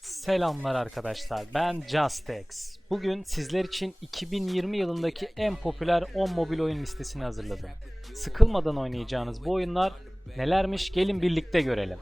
Selamlar arkadaşlar. Ben Justex. Bugün sizler için 2020 yılındaki en popüler 10 mobil oyun listesini hazırladım. Sıkılmadan oynayacağınız bu oyunlar nelermiş gelin birlikte görelim.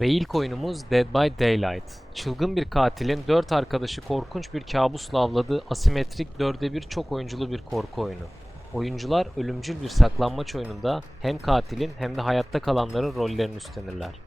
Ve ilk oyunumuz Dead by Daylight. Çılgın bir katilin 4 arkadaşı korkunç bir kabusla avladığı asimetrik 4'e 1 çok oyunculu bir korku oyunu. Oyuncular ölümcül bir saklanmaç oyununda hem katilin hem de hayatta kalanların rollerini üstlenirler.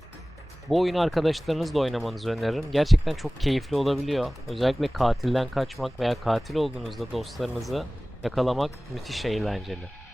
Bu oyunu arkadaşlarınızla oynamanızı öneririm. Gerçekten çok keyifli olabiliyor. Özellikle katilden kaçmak veya katil olduğunuzda dostlarınızı yakalamak müthiş eğlenceli.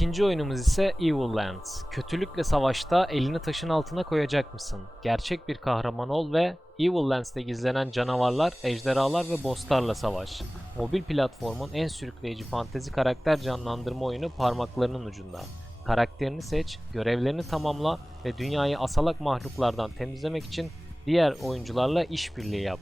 İkinci oyunumuz ise Evil Lands. Kötülükle savaşta elini taşın altına koyacak mısın? Gerçek bir kahraman ol ve Evil Lands'te gizlenen canavarlar, ejderhalar ve bosslarla savaş. Mobil platformun en sürükleyici fantezi karakter canlandırma oyunu parmaklarının ucunda. Karakterini seç, görevlerini tamamla ve dünyayı asalak mahluklardan temizlemek için diğer oyuncularla işbirliği yap.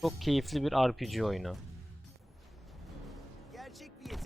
Çok keyifli bir RPG oyunu.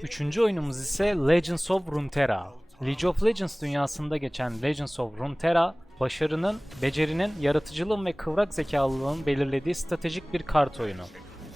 Üçüncü oyunumuz ise Legends of Runeterra. League of Legends dünyasında geçen Legends of Runeterra, başarının, becerinin, yaratıcılığın ve kıvrak zekalılığın belirlediği stratejik bir kart oyunu.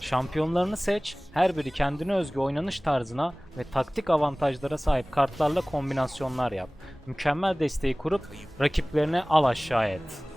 Şampiyonlarını seç, her biri kendine özgü oynanış tarzına ve taktik avantajlara sahip kartlarla kombinasyonlar yap. Mükemmel desteği kurup rakiplerine al aşağı et.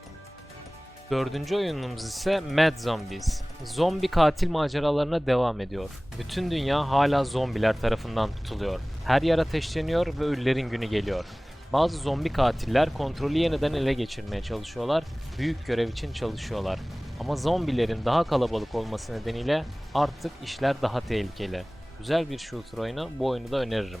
Dördüncü oyunumuz ise Mad Zombies. Zombi katil maceralarına devam ediyor. Bütün dünya hala zombiler tarafından tutuluyor. Her yer ateşleniyor ve ölülerin günü geliyor. Bazı zombi katiller kontrolü yeniden ele geçirmeye çalışıyorlar, büyük görev için çalışıyorlar. Ama zombilerin daha kalabalık olması nedeniyle artık işler daha tehlikeli. Güzel bir shooter oyunu, bu oyunu da öneririm.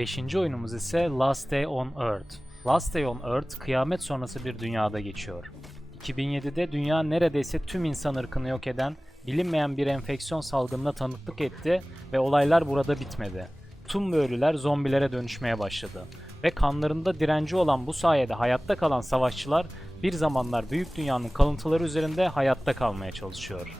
Beşinci oyunumuz ise Last Day on Earth. Last Day on Earth, kıyamet sonrası bir dünyada geçiyor. 2007'de dünya neredeyse tüm insan ırkını yok eden bilinmeyen bir enfeksiyon salgınına tanıklık etti ve olaylar burada bitmedi. Tüm ölüler zombilere dönüşmeye başladı. Ve kanlarında direnci olan bu sayede hayatta kalan savaşçılar bir zamanlar büyük dünyanın kalıntıları üzerinde hayatta kalmaya çalışıyor.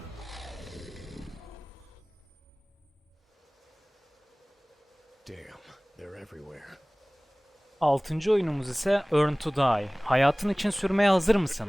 Altıncı oyunumuz ise Earn to Die. Hayatın için sürmeye hazır mısın?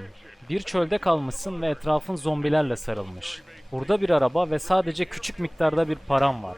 Bir çölde kalmışsın ve etrafın zombilerle sarılmış. Burada bir araba ve sadece küçük miktarda bir param var.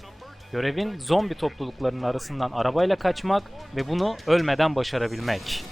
Görevin zombi topluluklarının arasından arabayla kaçmak ve bunu ölmeden başarabilmek.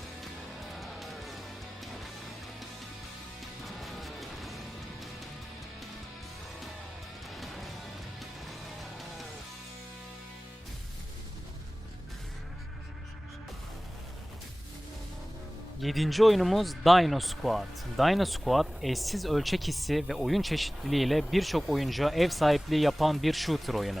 Yedinci oyunumuz Dino Squad. Dino Squad, eşsiz ölçek hissi ve oyun çeşitliliğiyle birçok oyuncuya ev sahipliği yapan bir shooter oyunu.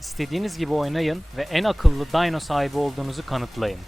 İstediğiniz gibi oynayın ve en akıllı Dino sahibi olduğunuzu kanıtlayın.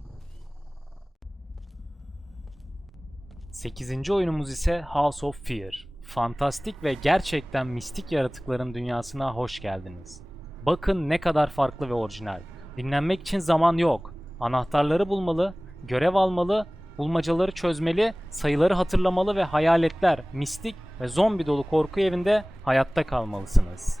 Sekizinci oyunumuz ise House of Fear. Fantastik ve gerçekten mistik yaratıkların dünyasına hoş geldiniz. Bakın ne kadar farklı ve orijinal. Dinlenmek için zaman yok. Anahtarları bulmalı, görev almalı, bulmacaları çözmeli, sayıları hatırlamalı ve hayaletler, mistik ve zombi dolu korku evinde hayatta kalmalısınız.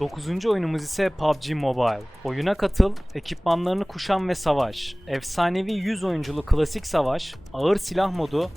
Dokuzuncu oyunumuz ise PUBG Mobile. Oyuna katıl, ekipmanlarını kuşan ve savaş. Efsanevi 100 oyunculu klasik savaş, ağır silah modu,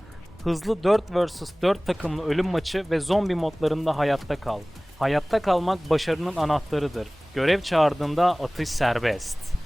hızlı 4 vs 4 takımlı ölüm maçı ve zombi modlarında hayatta kal. Hayatta kalmak başarının anahtarıdır. Görev çağırdığında atış serbest.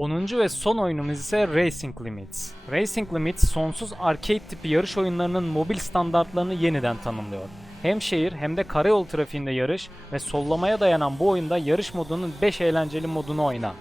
10. ve son oyunumuz ise Racing Limits. Racing Limits sonsuz arcade tipi yarış oyunlarının mobil standartlarını yeniden tanımlıyor. Hem şehir hem de karayol trafiğinde yarış ve sollamaya dayanan bu oyunda yarış modunun 5 eğlenceli modunu oyna.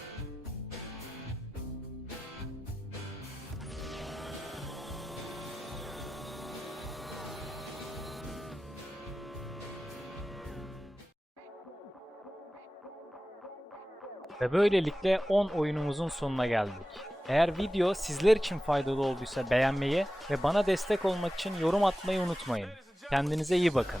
Ve böylelikle 10 oyunumuzun sonuna geldik. Eğer video sizler için faydalı olduysa beğenmeyi ve bana destek olmak için yorum atmayı unutmayın. Kendinize iyi bakın.